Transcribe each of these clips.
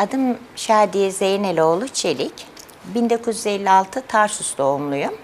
Adım Şadiye Zeyneloğlu Çelik. 1956 Tarsus doğumluyum.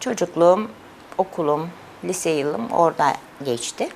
Çocukluğum, okulum, lise yılım orada geçti.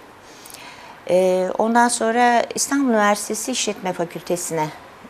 Ee, ondan sonra İstanbul Üniversitesi İşletme Fakültesine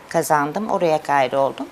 kazandım. Oraya kaydoldum.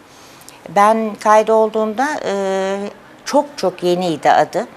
Ben kaydolduğumda e, çok çok yeniydi adı.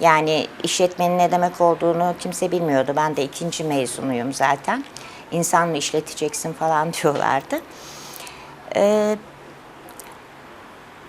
Yani işletmenin ne demek olduğunu kimse bilmiyordu. Ben de ikinci mezunuyum zaten. İnsan mı işleteceksin falan diyorlardı. Ee,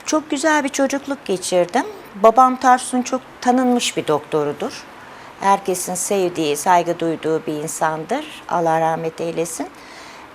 çok güzel bir çocukluk geçirdim. Babam Tarsus'un çok tanınmış bir doktorudur. Herkesin sevdiği, saygı duyduğu bir insandır. Allah rahmet eylesin.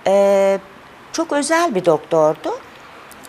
Ee, çok özel bir doktordu.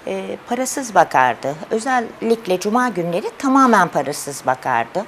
Ee, parasız bakardı. Özellikle cuma günleri tamamen parasız bakardı.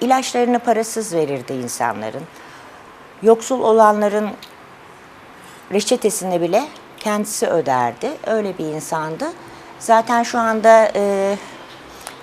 İlaçlarını parasız verirdi insanların. Yoksul olanların reçetesini bile kendisi öderdi. Öyle bir insandı. Zaten şu anda e,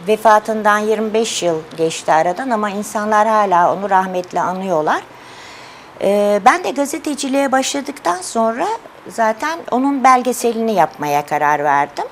vefatından 25 yıl geçti aradan ama insanlar hala onu rahmetle anıyorlar. E, ben de gazeteciliğe başladıktan sonra zaten onun belgeselini yapmaya karar verdim.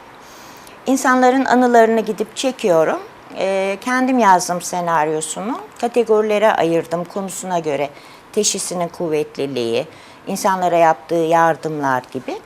İnsanların anılarını gidip çekiyorum. E, kendim yazdım senaryosunu. Kategorilere ayırdım konusuna göre. Teşhisinin kuvvetliliği, insanlara yaptığı yardımlar gibi.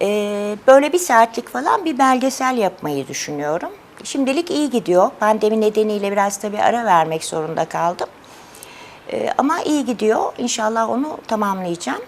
Ee, böyle bir saatlik falan bir belgesel yapmayı düşünüyorum. Şimdilik iyi gidiyor. Pandemi nedeniyle biraz tabii ara vermek zorunda kaldım. Ee, ama iyi gidiyor. İnşallah onu tamamlayacağım.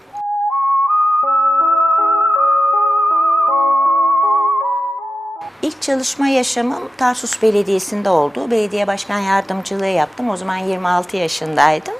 İlk çalışma yaşamım Tarsus Belediyesi'nde oldu. Belediye başkan yardımcılığı yaptım. O zaman 26 yaşındaydım.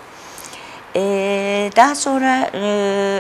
Ee, daha sonra e,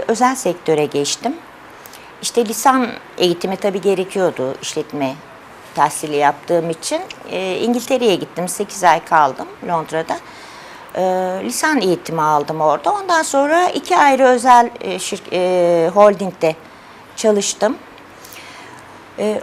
özel sektöre geçtim. İşte lisan eğitimi tabii gerekiyordu işletme tahsili yaptığım için. Ee, İngiltere'ye gittim, 8 ay kaldım Londra'da. Ee, lisan eğitimi aldım orada. Ondan sonra iki ayrı özel e, e, holdingde çalıştım.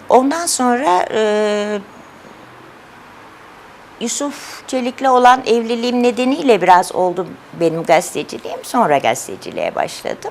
Ondan sonra e, Yusuf Çelik'le olan evliliğim nedeniyle biraz oldu benim gazeteciliğim. Sonra gazeteciliğe başladım.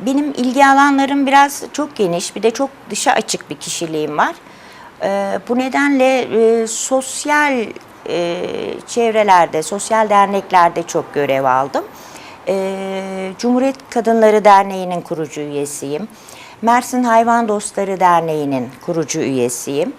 Benim ilgi alanlarım biraz çok geniş, bir de çok dışa açık bir kişiliğim var. Ee, bu nedenle e, sosyal e, çevrelerde, sosyal derneklerde çok görev aldım. Ee, Cumhuriyet Kadınları Derneği'nin kurucu üyesiyim. Mersin Hayvan Dostları Derneği'nin kurucu üyesiyim.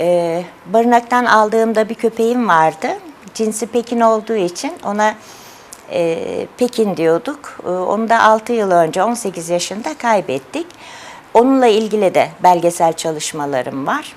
Ee, barınaktan aldığımda bir köpeğim vardı. Cinsi Pekin olduğu için ona e, Pekin diyorduk. Ee, onu da 6 yıl önce 18 yaşında kaybettik. Onunla ilgili de belgesel çalışmalarım var.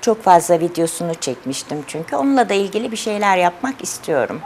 Çok fazla videosunu çekmiştim çünkü. Onunla da ilgili bir şeyler yapmak istiyorum.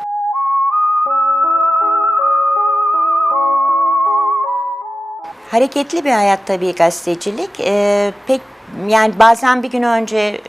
Hareketli bir hayat tabii gazetecilik. Ee, pek yani bazen bir gün önce e,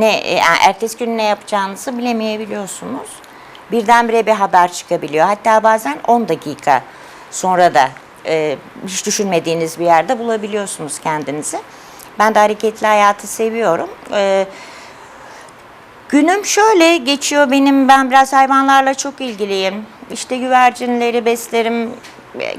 ne e, yani ertesi gün ne yapacağınızı bilemeyebiliyorsunuz. Birdenbire bir haber çıkabiliyor. Hatta bazen 10 dakika sonra da e, hiç düşünmediğiniz bir yerde bulabiliyorsunuz kendinizi. Ben de hareketli hayatı seviyorum. E, Günüm şöyle geçiyor benim. Ben biraz hayvanlarla çok ilgiliyim. İşte güvercinleri beslerim,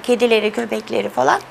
kedileri, köpekleri falan.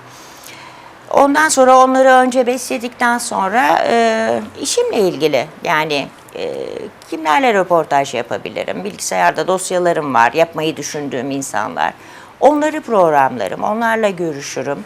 Ondan sonra onları önce besledikten sonra e, işimle ilgili yani e, kimlerle röportaj yapabilirim? Bilgisayarda dosyalarım var, yapmayı düşündüğüm insanlar. Onları programlarım, onlarla görüşürüm.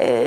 E,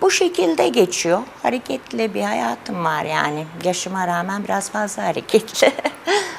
bu şekilde geçiyor. Hareketli bir hayatım var yani. Yaşıma rağmen biraz fazla hareketli.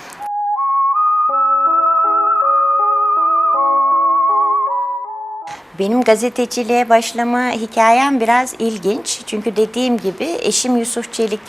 Benim gazeteciliğe başlama hikayem biraz ilginç. Çünkü dediğim gibi eşim Yusuf Çelik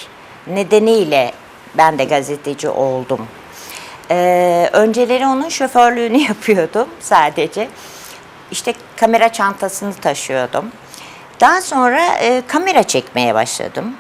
nedeniyle ben de gazeteci oldum. Ee, önceleri onun şoförlüğünü yapıyordum sadece. İşte kamera çantasını taşıyordum. Daha sonra e, kamera çekmeye başladım.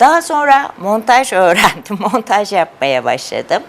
Daha sonra montaj öğrendim, montaj yapmaya başladım.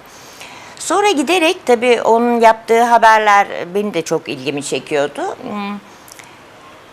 Sonra giderek tabii onun yaptığı haberler beni de çok ilgimi çekiyordu. Hmm.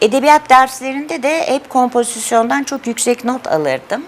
Edebiyat derslerinde de hep kompozisyondan çok yüksek not alırdım.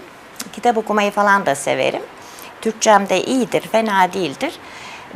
Kitap okumayı falan da severim. Türkçem de iyidir, fena değildir.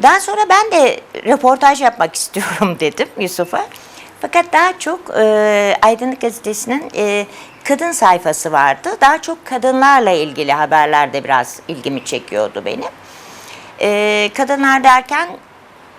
Daha sonra ben de röportaj yapmak istiyorum dedim Yusuf'a. Fakat daha çok e, Aydınlık Gazetesi'nin e, kadın sayfası vardı. Daha çok kadınlarla ilgili haberlerde biraz ilgimi çekiyordu benim. E, kadınlar derken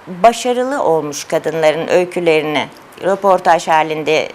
başarılı olmuş kadınların öykülerini röportaj halinde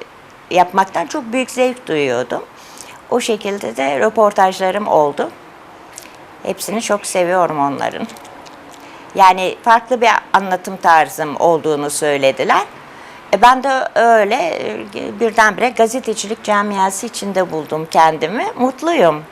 yapmaktan çok büyük zevk duyuyordum. O şekilde de röportajlarım oldu. Hepsini çok seviyorum onların. Yani farklı bir anlatım tarzım olduğunu söylediler. E ben de öyle e, birdenbire gazetecilik camiası içinde buldum kendimi. Mutluyum.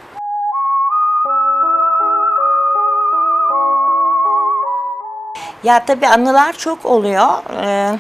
Ya tabii anılar çok oluyor. Ee,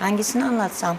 hangisini anlatsam?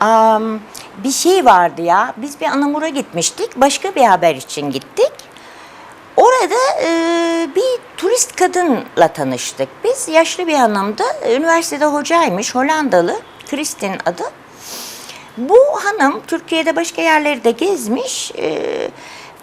Am, bir şey vardı ya. Biz bir Anamur'a gitmiştik. Başka bir haber için gittik. Orada e, bir turist kadınla tanıştık. Biz yaşlı bir hanımdı. Üniversitede hocaymış. Hollandalı. Kristin adı. Bu hanım Türkiye'de başka yerleri de gezmiş. e,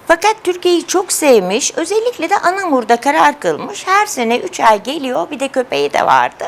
fakat Türkiye'yi çok sevmiş. Özellikle de Anamur'da karar kılmış. Her sene 3 ay geliyor. Bir de köpeği de vardı.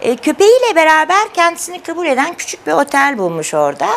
E, köpeğiyle beraber kendisini kabul eden küçük bir otel bulmuş orada.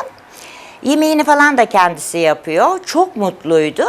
Yemeğini falan da kendisi yapıyor. Çok mutluydu.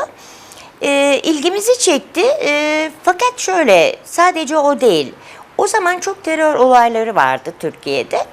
E, ilgimizi çekti. E, fakat şöyle sadece o değil. O zaman çok terör olayları vardı Türkiye'de.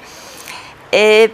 E,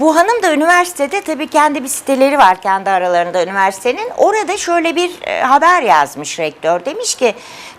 bu hanım da üniversitede tabii kendi bir siteleri var kendi aralarında üniversitenin. Orada şöyle bir e, haber yazmış rektör. Demiş ki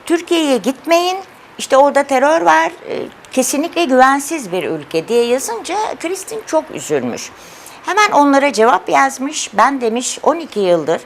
Türkiye'ye gitmeyin. İşte orada terör var. e, kesinlikle güvensiz bir ülke diye yazınca Kristin çok üzülmüş. Hemen onlara cevap yazmış. Ben demiş 12 yıldır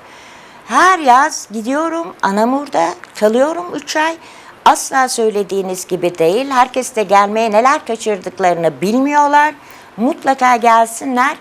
her yaz gidiyorum Anamur'da kalıyorum 3 ay. Asla söylediğiniz gibi değil. Herkes de gelmeye neler kaçırdıklarını bilmiyorlar. Mutlaka gelsinler.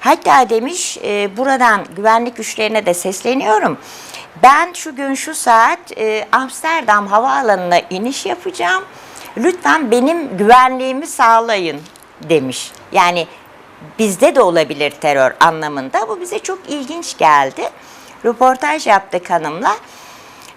Hatta demiş e, buradan güvenlik güçlerine de sesleniyorum. Ben şu gün şu saat e, Amsterdam havaalanına iniş yapacağım. Lütfen benim güvenliğimi sağlayın demiş. Yani bizde de olabilir terör anlamında. Bu bize çok ilginç geldi. Röportaj yaptık hanımla.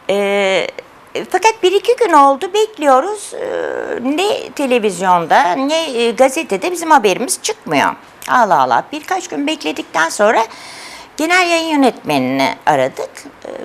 Ee, fakat bir iki gün oldu bekliyoruz. Ee, ne televizyonda ne e, gazetede bizim haberimiz çıkmıyor. Allah Allah birkaç gün bekledikten sonra genel yayın yönetmenini aradık.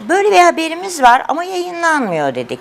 Böyle bir haberimiz var ama yayınlanmıyor dedik.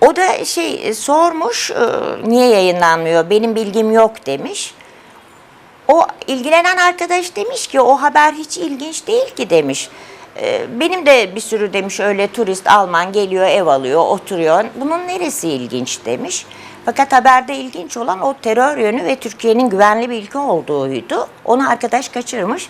O da şey e, sormuş e, niye yayınlanmıyor benim bilgim yok demiş. O ilgilenen arkadaş demiş ki o haber hiç ilginç değil ki demiş. Ee, Benim de bir sürü demiş öyle turist Alman geliyor ev alıyor oturuyor. Bunun neresi ilginç demiş. Fakat haberde ilginç olan o terör yönü ve Türkiye'nin güvenli bir ülke olduğuydu. Onu arkadaş kaçırmış.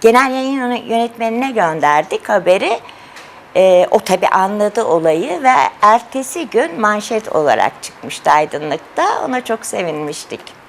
Genel yayın yönetmenine gönderdik haberi. Ee, o tabi anladı olayı ve ertesi gün manşet olarak çıkmıştı aydınlıkta. Ona çok sevinmiştik.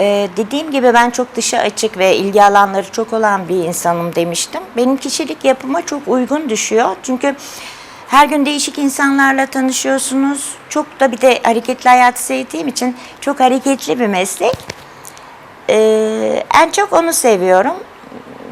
Ee, dediğim gibi ben çok dışa açık ve ilgi alanları çok olan bir insanım demiştim. Benim kişilik yapıma çok uygun düşüyor. Çünkü her gün değişik insanlarla tanışıyorsunuz. Çok da bir de hareketli hayatı sevdiğim için çok hareketli bir meslek. Ee, en çok onu seviyorum.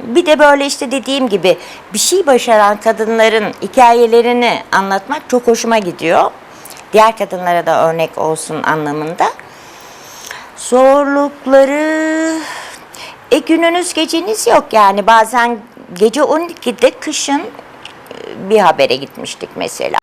Bir de böyle işte dediğim gibi bir şey başaran kadınların hikayelerini anlatmak çok hoşuma gidiyor. Diğer kadınlara da örnek olsun anlamında. Zorlukları e gününüz geceniz yok yani bazen gece 12'de kışın e, bir habere gitmiştik mesela.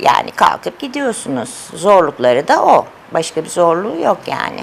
Yani kalkıp gidiyorsunuz. Zorlukları da o. Başka bir zorluğu yok yani.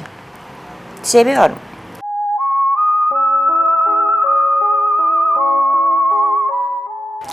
Seviyorum.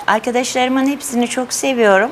Arkadaşlarımın hepsini çok seviyorum.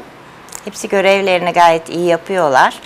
Hepsi görevlerini gayet iyi yapıyorlar.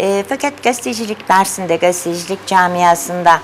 E, fakat gazetecilik Mersin'de, gazetecilik camiasında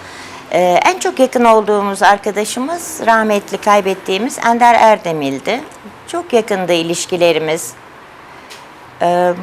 e, en çok yakın olduğumuz arkadaşımız rahmetli kaybettiğimiz Ender Erdemil'di. Çok yakındı ilişkilerimiz. E,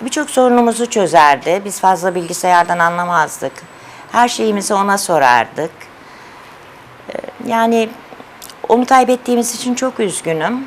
Birçok sorunumuzu çözerdi. Biz fazla bilgisayardan anlamazdık. Her şeyimizi ona sorardık. E, yani onu kaybettiğimiz için çok üzgünüm.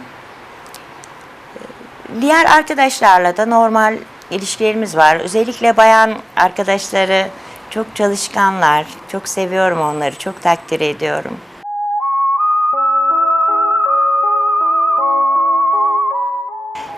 Diğer arkadaşlarla da normal ilişkilerimiz var. Özellikle bayan arkadaşları çok çalışkanlar. Çok seviyorum onları. Çok takdir ediyorum.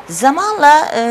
Zamanla e,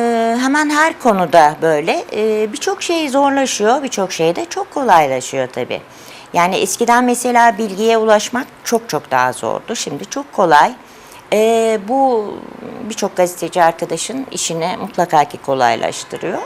hemen her konuda böyle e, birçok şey zorlaşıyor, birçok şey de çok kolaylaşıyor tabii. Yani eskiden mesela bilgiye ulaşmak çok çok daha zordu. Şimdi çok kolay. E, bu birçok gazeteci arkadaşın işini mutlaka ki kolaylaştırıyor.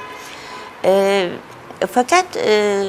E, fakat e,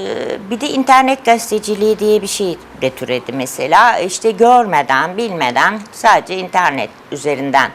bir de internet gazeteciliği diye bir şey de türedi mesela. İşte görmeden, bilmeden sadece internet üzerinden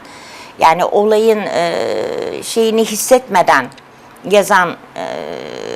yani olayın e, şeyini hissetmeden yazan e,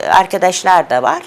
arkadaşlar da var.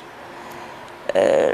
E,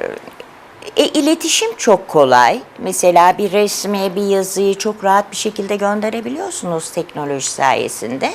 iletişim çok kolay. Mesela bir resmi, bir yazıyı çok rahat bir şekilde gönderebiliyorsunuz teknoloji sayesinde.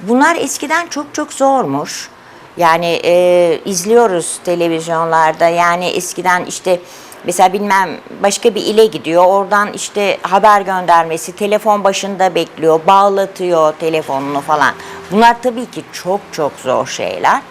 Bunlar eskiden çok çok zormuş. Yani e, izliyoruz televizyonlarda yani eskiden işte mesela bilmem başka bir ile gidiyor oradan işte haber göndermesi telefon başında bekliyor bağlatıyor telefonunu falan. Bunlar tabii ki çok çok zor şeyler.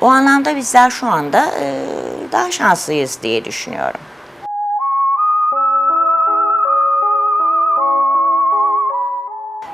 O anlamda bizler şu anda e, daha şanslıyız diye düşünüyorum.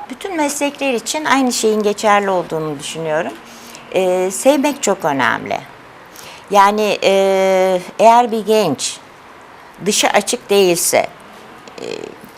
Bütün meslekler için aynı şeyin geçerli olduğunu düşünüyorum. Ee, sevmek çok önemli. Yani e, eğer bir genç dışı açık değilse, e,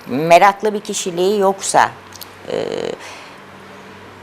meraklı bir kişiliği yoksa, e,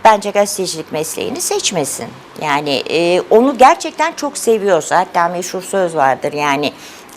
bence gazetecilik mesleğini seçmesin. Yani e, onu gerçekten çok seviyorsa, hatta meşhur söz vardır yani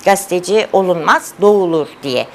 gazeteci olunmaz, doğulur diye.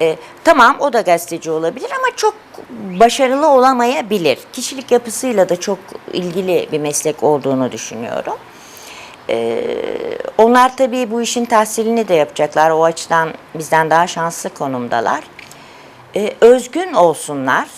E, tamam o da gazeteci olabilir ama çok başarılı olamayabilir. Kişilik yapısıyla da çok ilgili bir meslek olduğunu düşünüyorum. E, onlar tabii bu işin tahsilini de yapacaklar. O açıdan bizden daha şanslı konumdalar. E, özgün olsunlar.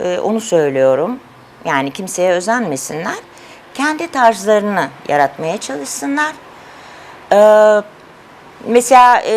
E, onu söylüyorum. Yani kimseye özenmesinler. Kendi tarzlarını yaratmaya çalışsınlar. Ee, mesela e,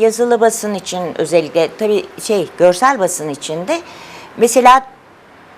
yazılı basın için özellikle tabii şey görsel basın için de mesela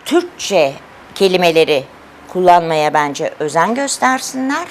Türkçe kelimeleri kullanmaya bence özen göstersinler.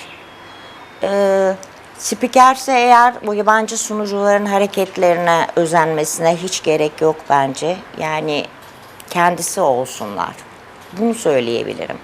Ee, spikerse eğer bu yabancı sunucuların hareketlerine özenmesine hiç gerek yok bence. Yani kendisi olsunlar. Bunu söyleyebilirim.